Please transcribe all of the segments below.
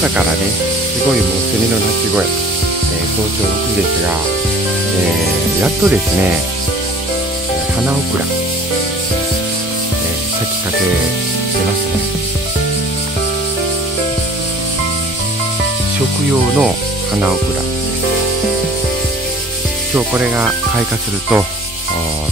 朝からね、すごいもうセミの鳴き声、えー、早朝6時ですが、えー、やっとですね、花オクラ、えー、咲きかけてますね。食用の花オクラ。今日これが開花すると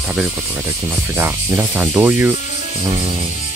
食べることができますが、皆さんどういう、うん、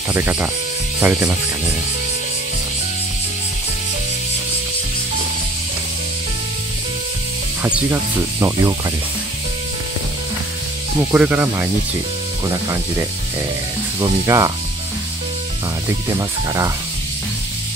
食べ方されてますかね。8月の8日です。もうこれから毎日こんな感じで、えー、つぼみがあできてますから、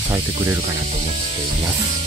咲いてくれるかなと思っています。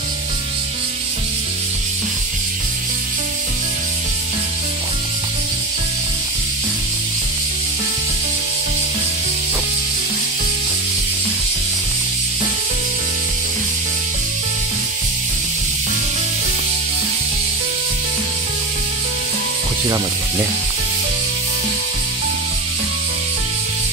らもですね。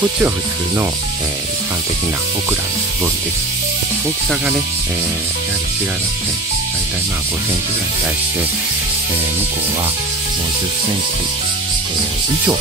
こっちは普通の、えー、一般的なオクラのつぼみです。大きさがね、えー、やはり違いますね。大体まあ5センチぐらいに対して、えー、向こうはもう10センチ、え以上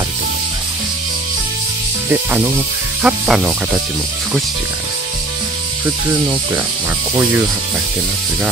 あると思います。であの葉っぱの形も少し違います。普通のオクラ、ま、こういう葉っぱしてますが、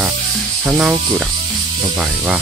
花オクラの場合は、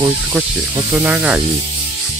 こういう少し細長い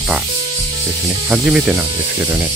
葉っぱですね。初めてなんですけどね。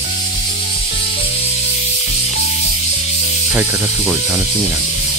開花がすごい楽しみなんです。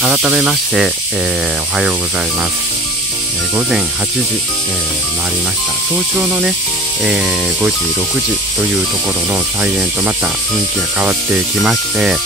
改めまして、えー、おはようございます。え、午前8時、えー、回りました。早朝のね、えー、5時、6時というところの菜園とまた雰囲気が変わってきまして、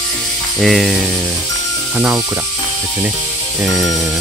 えー、花オクラですね。え、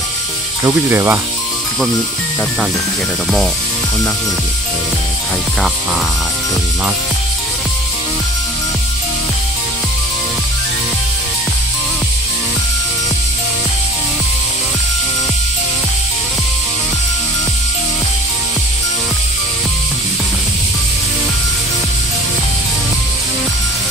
6時ではつぼみだったんですけれども、こんな風に、え、開花しております。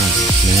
感じですね、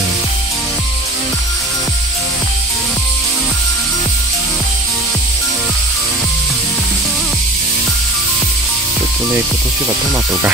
とね今年はトマトが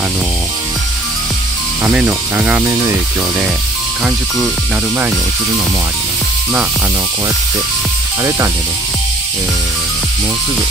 あの雨の、長雨の影響で、完熟なる前に落ちるのもあります。まあ、あの、こうやって晴れたんでね、えー、もうすぐ、うん、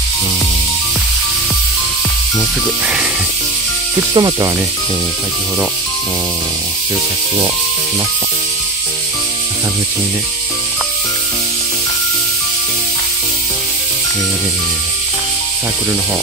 もうすぐ。プチトマトはね、えー、先ほど、収穫をしました。朝のうちにね、えー、サークルの方、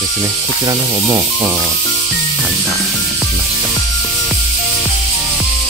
ですね、こちらの方も、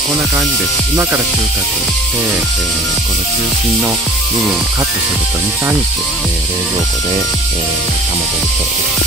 こんな感じです。今から収穫をして、えー、この中心の部分をカットすると2、3日、えー、冷蔵庫で、えー、保てるそうです。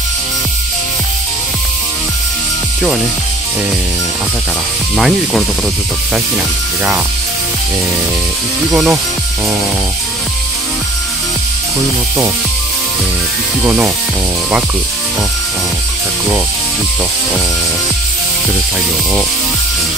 今日はね、えー、朝から毎日このところずっと草引きなんですが、えー、いちごの、小芋と、えいちごの枠を、区画をきちんとする作業を、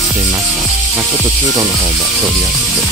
していました。まあ、ちょっと通路の方も通りやすく、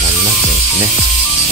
なりましてですね、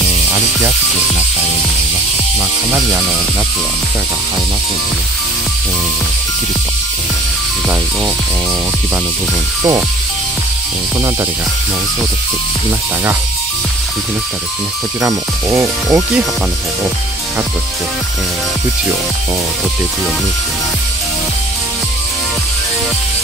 えー、歩きやすくなったように思います。まあ、かなりあの、夏は草が生えますのでね、えー、すっきりと、えー、材の置き場の部分と、えー、この辺りがもううそうとしてきましたが、雪の下ですね、こちらも大きい葉っぱの方をカットして、えー、縁を取っていくようにしています。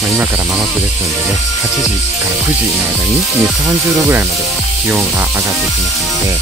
まあ、今から真夏ですのでね、8時から9時の間に一気に30度ぐらいまで気温が上がってきますので、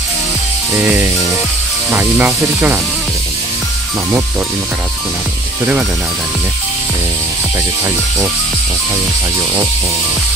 えー、まあ今はセリなんですけれども、まあもっと今から暑くなるんで、それまでの間にね、えー、畑作業を、菜園作業を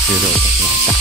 終了いたしました。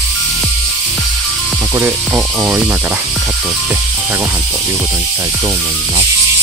まあ、これを今からカットして朝ごはんということにしたいと思います。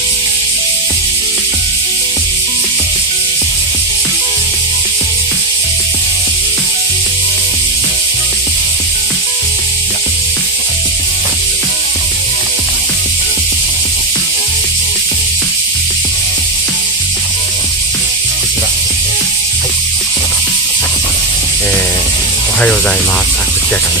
はようございます。あ、口やかに。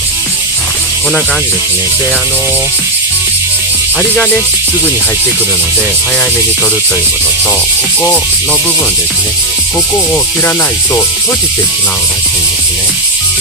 こんな感じですね。で、あのー、アリがね、すぐに入ってくるので、早めに取るということと、ここの部分ですね。ここを切らないと閉じてしまうらしいんですね。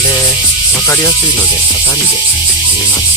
で、わかりやすいので、ハサミで切ります。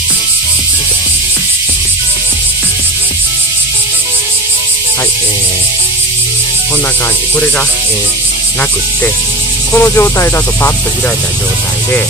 はい、えー、こんな感じ。これが、えー、なくって、この状態だとパッと開いた状態で、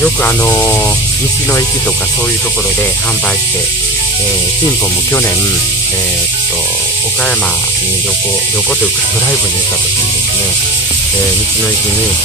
よくあのー、道の駅とかそういうところで販売して、えー、金本も去年、えー、っと、岡山に旅行、旅行というかドライブに行った時にですね、えー、道の駅に、え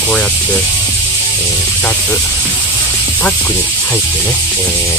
ー、こうやって、えー、2つ、パックに入ってね、え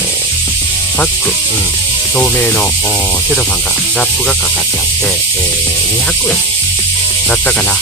ー、パック、うん、透明のセロファンが、ラップがかかってあって、えー、200円。だったかな。うん。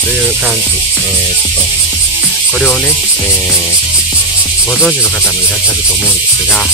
という感じ。えー、っと、これをね、えー、ご存知の方もいらっしゃると思うんですが、え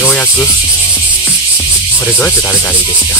ー、ようやく、これどうやって食べたらいいですか？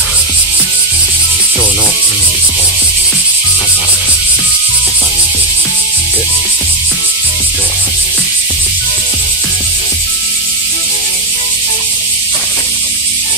今日の、うん、朝、朝に、で、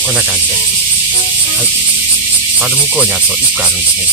こんな感じです。はい。あの向こうにあと1個あるんですね。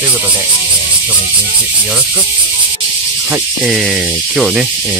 ということで、えー、今日も一日よろしく。はい、えー、今日ね、え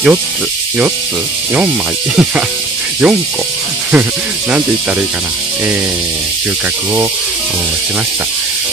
ー、4つ、4つ ?4 枚 ?4 個？なんて言ったらいいかな。えー、収穫をしました。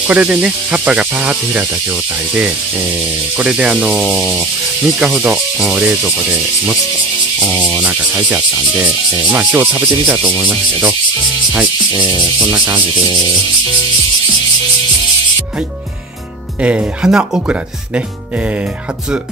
これでね、葉っぱがパーって開いた状態で、えー、これであのー、3日ほど冷蔵庫で持つと。なんか書いてあったんで、えー、まあ今日食べてみたと思いますけど、はい、えー、そんな感じです。はい。えー、花オクラですね。えー、初、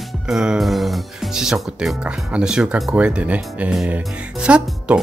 試食というか、あの収穫を得てね、えー、さっと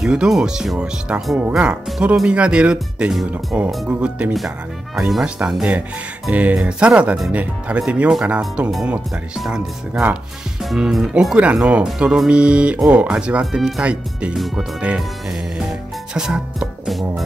湯通しをした方がとろみが出るっていうのをググってみたらね、ありましたんで、えー、サラダでね、食べてみようかなとも思ったりしたんですが、うん、オクラのとろみを味わってみたいっていうことで、えー、ささっと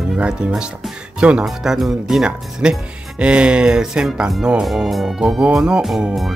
湯がいてみました。今日のアフタヌーンディナーですね。えー、先般のごぼうの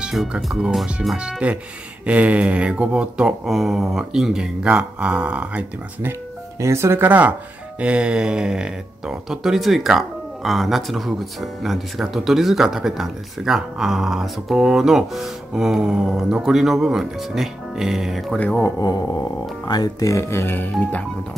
収穫をしまして、えー、ごぼうとインゲンが入ってますね。えー、それから、えー、っと、鳥取追加、あ夏の風物なんですが、鳥取塚を食べたんですが、あそこの残りの部分ですね、えー、これをあえてみ、えー、たもの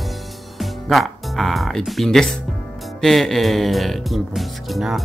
があ一品です。で、えー、金粉好きな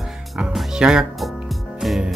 冷ややっこ、え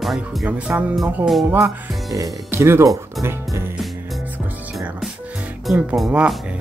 ー、ワイフ、嫁さんの方は、えー、絹豆腐とね、えー、少し違います。金本は、え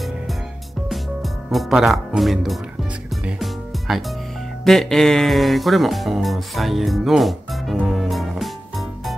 ー、もっぱら木綿豆腐なんですけどね。はい。で、えー、これも、菜園の、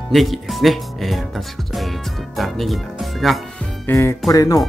ネギですね。えー、私、えー、作ったネギなんですが、えー、これの、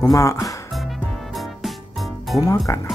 ごま、ごまかな？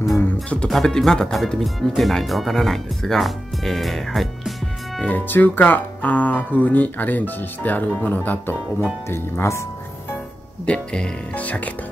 うん、ちょっと食べて、まだ食べてみてないんでわからないんですが、えー、はい。えー、中華風にアレンジしてあるものだと思っています。で、えー、鮭と。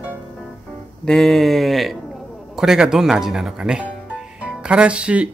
で、これがどんな味なのかね。からし、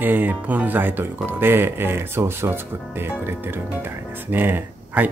えー、ポン酢ということで、えー、ソースを作ってくれてるみたいですね。はい。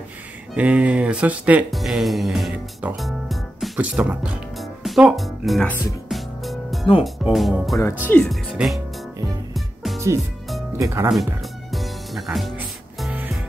えー、そして、えー、っと、プチトマトとナスビ。の、これはチーズですね。えー、チーズで絡めてあるな感じです。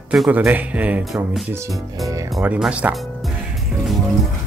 ということで、えー、今日も一日、えー、終わりました。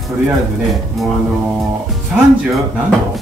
とりあえずね、もうあのー、30何度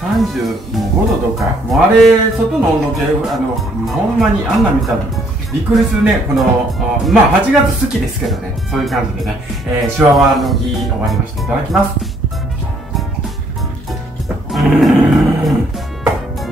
?35 度とか、もうあれ、外の温度計、あの、ほんまにあんな見たら、びっくりするね、この、まあ8月好きですけどね、そういう感じでね、えー、シュワワの儀終わりましていただきます。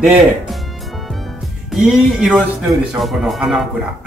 でいい色してるでしょこの花オクラ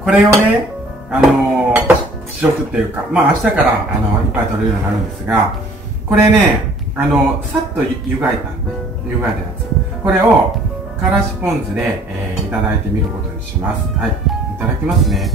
これをねあのー、試食っていうかまあ明日からあのいっぱい取れるようになるんですがこれねあのさっと湯がいたんで湯がいたやつ。これをからしポン酢で、えー、いただいてみることにします。はいいただきますね。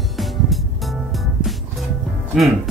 うん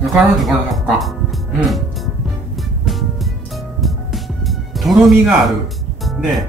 うん。からしこの食感うん。とろみがある。で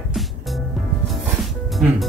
うん。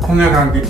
こんな感じ。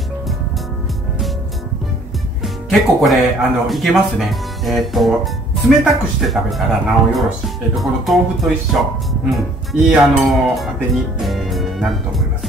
結構これあのいけますね。えっ、と冷たくして食べたらなおよろし、えーと、この豆腐と一緒、うん、いいあの当てに、えー、なると思います。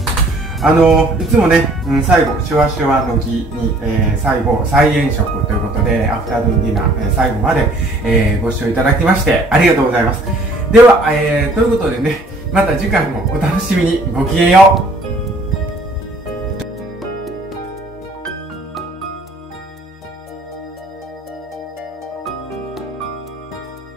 あのいつもね、うん、最後シュワシュワの儀に、えー、最後再演食ということでアフタヌーンディナー、え、最後まで、えー、ご視聴いただきましてありがとうございます。では、えー、ということでねまた次回もお楽しみにごきげんよう。